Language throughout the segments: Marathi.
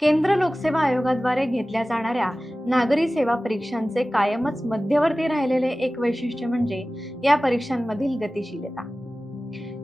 केंद्र लोकसेवा आयोगाद्वारे घेतल्या जाणाऱ्या नागरी सेवा परीक्षांचे कायमच मध्यवर्ती राहिलेले एक वैशिष्ट्य म्हणजे या परीक्षांमधील गतिशीलता.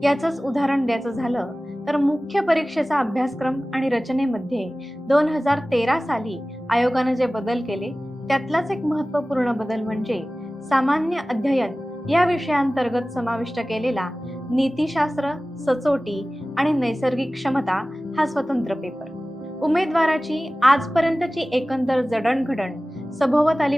याचंच उदाहरण द्यायचं झालं तर मुख्य परीक्षेचा अभ्यासक्रम आणि रचनेमध्ये दोन हजार तेरा साली आयोगानं जे बदल केले त्यातलाच एक महत्त्वपूर्ण बदल म्हणजे सामान्य अध्ययन या विषयांतर्गत समाविष्ट केलेला नीतिशास्त्र सचोटी आणि नैसर्गिक क्षमता हा स्वतंत्र पेपर. उमेदवाराची आजपर्यंतची एकंदर जडणघडण सभोवताली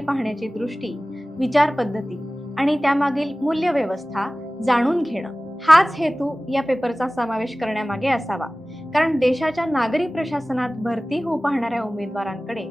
पाहण्याची दृष्टी विचार पद्धती आणि त्यामागील मूल्यव्यवस्था जाणून घेणं. हाच हेतू या पेपरचा समावेश करण्यामागे असावा. कारण देशाच्या नागरी प्रशासनात भरती होऊ पाहणाऱ्या उमेदवारांकडे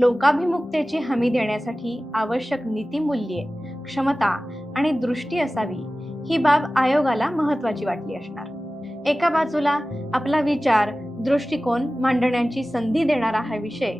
लोकाभिमुखतेची हमी देण्यासाठी आवश्यक नीतिमूल्ये क्षमता आणि दृष्टी असावी ही बाब आयोगाला महत्वाची वाटली असणार. एका बाजूला आपला विचार दृष्टिकोन मांडण्याची संधी देणारा हा विषय.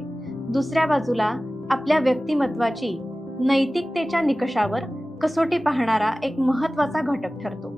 दुसऱ्या बाजूला आपल्या व्यक्तिमत्वाची नैतिकतेच्या निकषावर कसोटी पाहणारा एक महत्त्वाचा घटक ठरतो.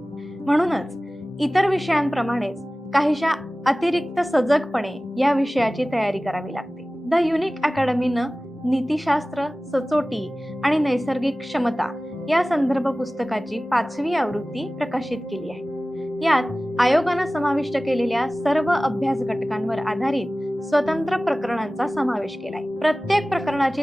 म्हणूनच इतर विषयांप्रमाणेच काहीशा अतिरिक्त सजगपणे या विषयाची तयारी करावी लागते. द युनिक अकॅडमीनं नीतिशास्त्र सचोटी आणि नैसर्गिक क्षमता या संदर्भ पुस्तकाची पाचवी आवृत्ती प्रकाशित केली आहे. यात आयोगानं समाविष्ट केलेल्या सर्व अभ्यास घटकांवर आधारित स्वतंत्र प्रकरणांचा समावेश केलाय. प्रत्येक प्रकरणाची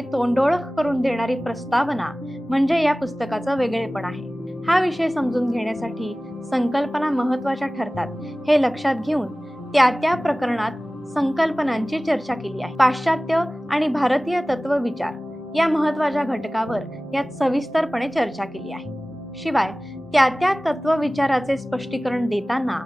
तोंडोळख करून देणारी प्रस्तावना म्हणजे या पुस्तकाचं वेगळेपण आहे. हा विषय समजून घेण्यासाठी संकल्पना महत्त्वाच्या ठरतात हे लक्षात घेऊन त्या त्या प्रकरणात संकल्पनांची चर्चा केली आहे. पाश्चात्य आणि भारतीय तत्वविचार या महत्त्वाच्या घटकावर यात सविस्तरपणे चर्चा केली आहे. शिवाय त्या त्या तत्वविचाराचे स्पष्टीकरण देताना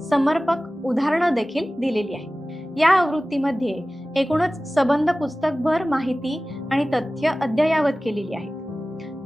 समर्पक उदाहरणं देखील दिलेली आहे या आवृत्तीमध्ये एकूणच सबंध पुस्तकभर माहिती आणि तथ्य अद्ययावत केलेली आहेत.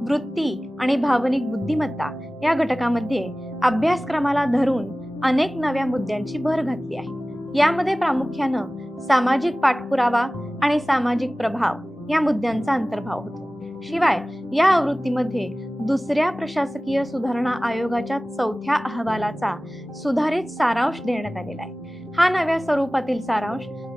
वृत्ती आणि भावनिक बुद्धिमत्ता या घटकामध्ये अभ्यासक्रमाला धरून अनेक नव्या मुद्द्यांची भर घातली आहे. यामध्ये प्रामुख्यानं सामाजिक पाठपुरावा आणि सामाजिक प्रभाव या मुद्द्यांचा अंतर्भाव होतो. शिवाय या आवृत्तीमध्ये दुसऱ्या प्रशासकीय सुधारणा आयोगाच्या चौथ्या अहवालाचा सुधारित सारांश देण्यात आलेला आहे. हा नव्या स्वरूपातील सारांश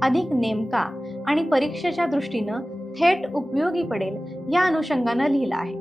अधिक नेमका आणि परीक्षेच्या दृष्टीनं थेट उपयोगी पडेल या अनुषंगानं लिहिला आहे.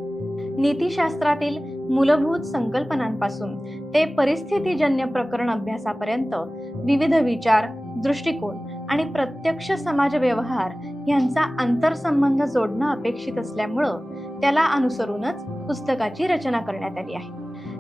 नीतिशास्त्रातील मूलभूत संकल्पनांपासून ते परिस्थितीजन्य प्रकरण अभ्यासापर्यंत विविध विचार दृष्टिकोन आणि प्रत्यक्ष समाज व्यवहार यांचा आंतरसंबंध जोडणं अपेक्षित असल्यामुळं त्याला अनुसरूनच पुस्तकाची रचना करण्यात आली आहे.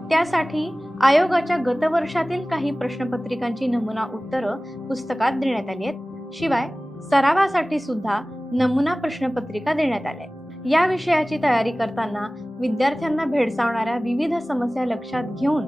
त्यासाठी आयोगाच्या गतवर्षातील काही प्रश्नपत्रिकांची नमुना उत्तरं पुस्तकात देण्यात आली आहेत. शिवाय सरावासाठी सुद्धा नमुना प्रश्नपत्रिका देण्यात आल्या आहेत. या विषयाची तयारी करताना विद्यार्थ्यांना भेडसावणाऱ्या विविध समस्या लक्षात घेऊन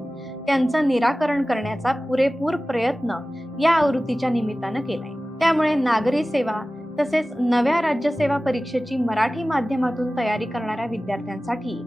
त्यांचं निराकरण करण्याचा पुरेपूर प्रयत्न या आवृत्तीच्या निमित्तानं केलाय. त्यामुळे नागरी सेवा तसेच नव्या राज्यसेवा परीक्षेची मराठी माध्यमातून तयारी करणाऱ्या विद्यार्थ्यांसाठी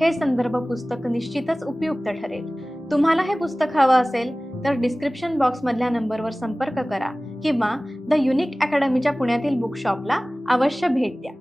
हे संदर्भ पुस्तक निश्चितच उपयुक्त ठरेल. तुम्हाला हे पुस्तक हवं असेल तर डिस्क्रिप्शन बॉक्समधल्या नंबरवर संपर्क करा किंवा द युनिक अकॅडमीच्या पुण्यातील बुकशॉपला अवश्य भेट द्या.